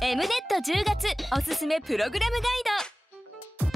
M ネット10月おすすめプログラムガイ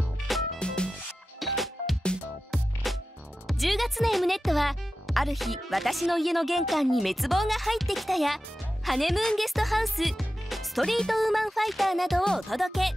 ド。10月の M ネットはある日私の家の玄関に滅亡が入ってきたやハネムーンゲストハウスストリートウーマンファイターなどをお届け。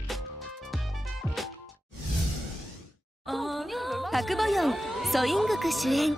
パク・ボヨンソイングク主演。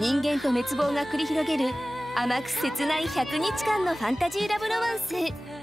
人間と滅亡が繰り広げる甘く切ない100日間のファンタジーラブロマンス。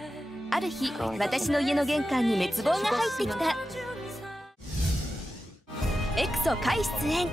ある日私の家の玄関に滅亡が入ってきた。エクソカイ出演。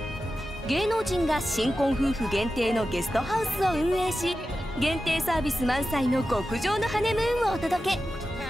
芸能人が新婚夫婦限定のゲストハウスを運営し限定サービス満載の極上のハネムーンをお届け。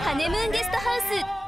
ハネムーンゲストハウス。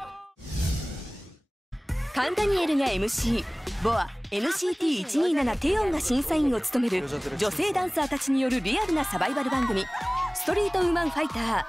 カンダニエルが MC ボア NCT127 テヨンが審査員を務める女性ダンサーたちによるリアルなサバイバル番組「ストリートウーマンファイター」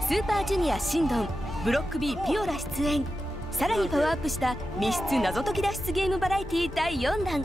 スーパージュニアシンドンブロック B ピオラ出演。さらにパワーアップした密室謎解き脱出ゲームバラエティ第4弾。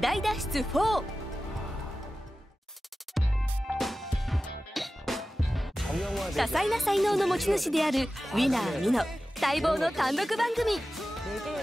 大脱出4多彩な才能の持ち主であるウィナーミノ待望の単独番組。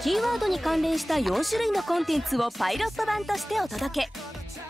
キーワードに関連した4種類のコンテンツをパイロット版としてお届け。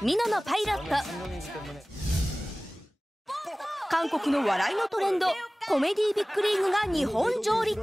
ミノのパイロット。韓国の笑いのトレンドコメディビッグリーグが日本上陸。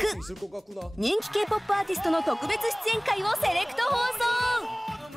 人気 K-POP アーティストの特別出演回をセレクト放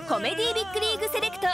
送。コメディビッグリーグセレクト。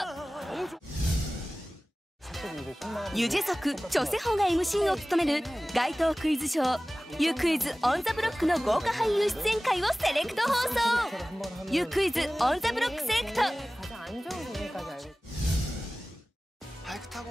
ユジェソクチョセホが MC を務める街頭クイズショー「ユクイズオン・ザ・ブロック」の豪華俳優出演回をセレクト放送「ユクイズオン・ザ・ブロック」セレクト。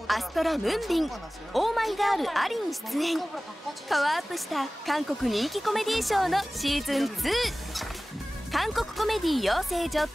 アストロムンビンオーマイガールアリン出演。パワーアップした韓国人気コメディショーのシーズン2韓国コメディ養成所2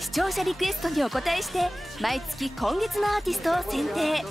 視聴者リクエストにお答えして毎月今月のアーティストを選定。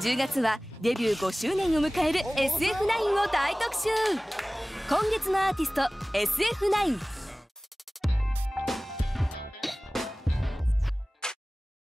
10月はデビュー5周年を迎える SF9 を大特集。今月のアーティスト SF9